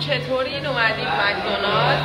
چطورین اومدیم مکدونالد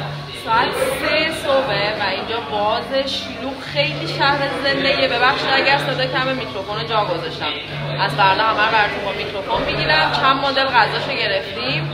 ساعت سه صبح و اینجا باز شلوغ خیلی شهر زندگیه. ببخشید اگر صدا کم میکروفون جا گذاشتم. از فردا همه براتون با میکروفون می‌گیرم. چند مدل غذاشو گرفتیم.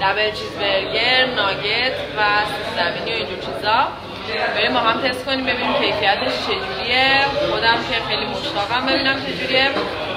دبل چیز برگر ناگت و زمینی و اینجور چیزا. بریم با هم تست کنیم ببینیم کیفیتش چجوریه. خودم که خیلی مشتاقم ببینم چجوریه.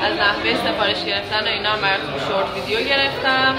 از نحوه سفارش گرفتن و اینا هم براتون شورت ویدیو گرفتم.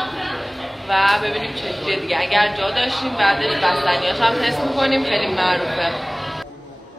و ببینیم چجوریه دیگه. اگر جا داشتیم بعدش بستنیاش هم تست می‌کنیم خیلی معروفه.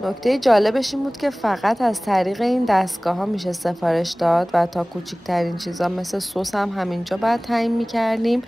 نکته جالبش این بود که فقط از طریق این دستگاه ها میشه سفارش داد و تا کوچکترین چیزا مثل سس هم همینجا باید تعیین می‌کردیم.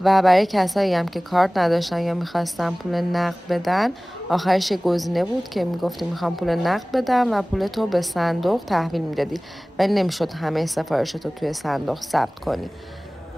و برای کسایی هم که کارت نداشتن یا می‌خواستن پول نقد بدن آخرش گزینه بود که می‌گفتی می‌خوام پول نقد بدم و پول تو به صندوق تحویل می‌دادی. ولی نمی‌شد همه سفارشتو توی صندوق ثبت کنی.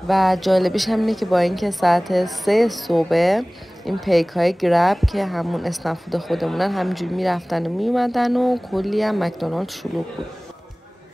و جالبیش هم اینه که با اینکه ساعت سه صبح این پیک های Grab که همون اسنپ‌فود خودمونن همینجوری می‌رفتن و میومدن و کلی هم مکدونالد شلوغ بود.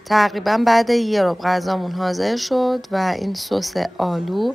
تقریبا بعد یه ربع غذامون حاضر شد و این سس آلو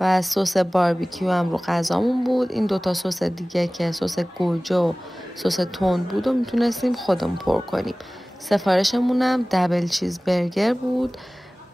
و سس باربیکیو هم رو غذامون بود. این دوتا سس دیگه که سس گوجه و سس تند بود و می‌تونستیم خودمون پر کنیم. سفارشمون هم double cheeseburger بود.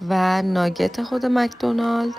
و ناگت خود مکدونالد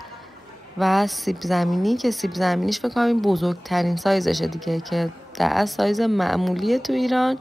و سیب زمینی که سیب زمینیش فکر کنم این بزرگترین سایزشه دیگه که در سایز معمولی تو ایران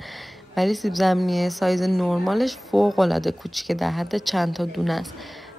ولی سیب زمینی سایز نرمالش فوق العاده کوچیکه در حد چند تا دونه است.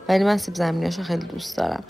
ولی من سیب زمینیاشو خیلی دوست دارم.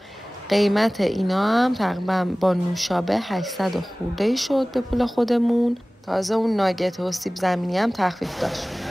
قیمت اینا هم تقریبا با نوشابه 800 خورده شد به پول خودمون. تازه اون ناگت و سیب زمینی هم تخفیف داشت.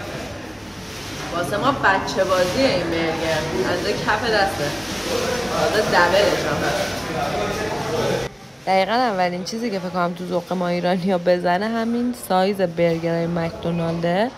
واسه ما بچه بازی این برگر. از کف دسته تازه دبلش هم دقیقا اولین چیزی که فکر کنم تو ذوق ما ایرانی ها بزنه همین سایز برگرهای مکدونالده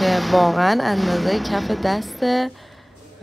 که واقعا اندازه کف دسته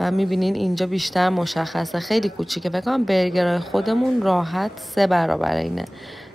و می‌بینین اینجا بیشتر مشخصه. خیلی کوچیکه. فکر کنم برگرهای خودمون راحت سه برابر اینه.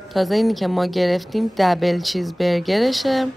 تازه اینی که ما گرفتیم دبل چیز برگرشه.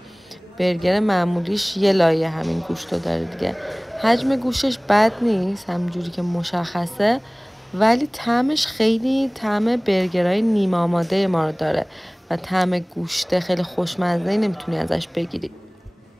برگر معمولیش یه لایه همین گوشت رو داره دیگه. حجم گوشش بد نیست همینجوری که مشخصه ولی طعمش خیلی طعم برگرهای نیم آماده ما رو داره و طعم گوشت خیلی خوشمزه نمی‌تونی ازش بگیری.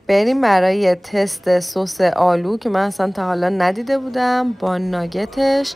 بریم برای تست سس آلو که من اصلا تا حالا ندیده بودم با ناگتش.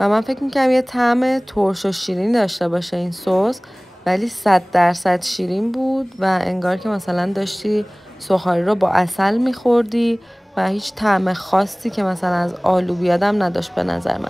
و من فکر می‌کنم یه طعم ترش و شیرین داشته باشه این سس. ولی صد درصد شیرین بود و انگار که مثلا داشتی سخاری رو با اصل میخوردی و هیچ طعم خاصی که مثلا از آلو بیادم نداشت به نظر من.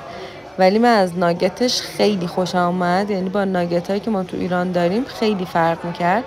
ولی من از ناگتش خیلی خوشم آمد یعنی با ناگت هایی که ما تو ایران داریم خیلی فرق می‌کرد.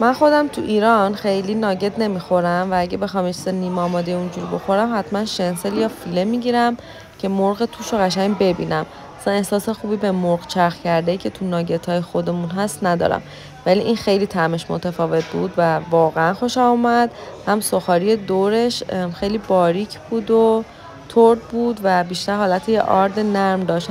من خودم تو ایران خیلی ناگت نمی‌خورم و اگه بخوام چیز نیم آماده اونجور بخورم حتما شنسل یا فیله می‌گیرم. که مرغ توش رو قشنگ ببینم. اصلا احساس خوبی به مرغ چرخ کرده که تو ناگت های خودمون هست ندارم. ولی این خیلی طعمش متفاوت بود و واقعا خوشم اومد. هم سوخاری دورش خیلی باریک بود و ترد بود و بیشتر حالت یه آرد نرم داشت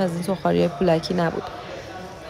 از این سوخاری پولکی نبود.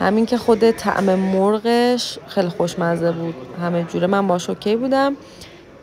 همین که خود طعم مرغش خیلی خوشمزه بود. همه جوره من باش OK بودم.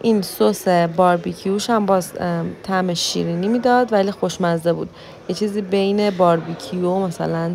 این سس باربیکیوش هم باز طعم شیرینی می‌داد ولی خوشمزه بود. یه چیزی بین باربیکیو مثلا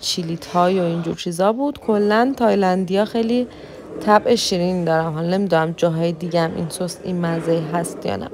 chili Thai و اینجور چیزا بود. کلا تایلندیا خیلی طبع شیرین دارن حالا نمی‌دونم جاهای دیگه هم این سس این مزه هست یا نه.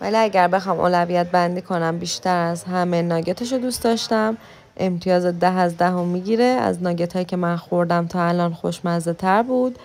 ولی اگر بخوام اولویت بندی کنم بیشتر از همه ناگتش رو دوست داشتم. امتیاز ده از ده می‌گیره. از ناگت هایی که من خوردم تا الان خوشمزه تر بود.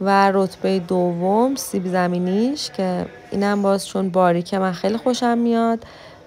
و رتبه دوم سیب زمینیش که اینم باز چون باریکه من خیلی خوشم میاد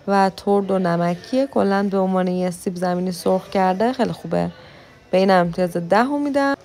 و ترد و نمکیه کلا به عنوان یه سیب زمینی سرخ کرده خیلی خوبه. به این امتیاز ده میدم.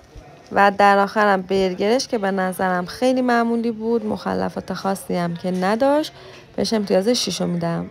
و در آخرم برگرش که به نظرم خیلی معمولی بود مخلفات خاصی هم که نداشت بهش امتیاز 6 میدم.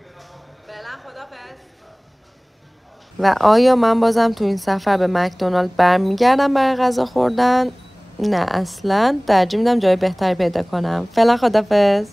و آیا من بازم تو این سفر به مکدونالد برمیگردم برای غذا خوردن؟ نه اصلا ترجیح میدم جای بهتری پیدا کنم. فعلا خدافظ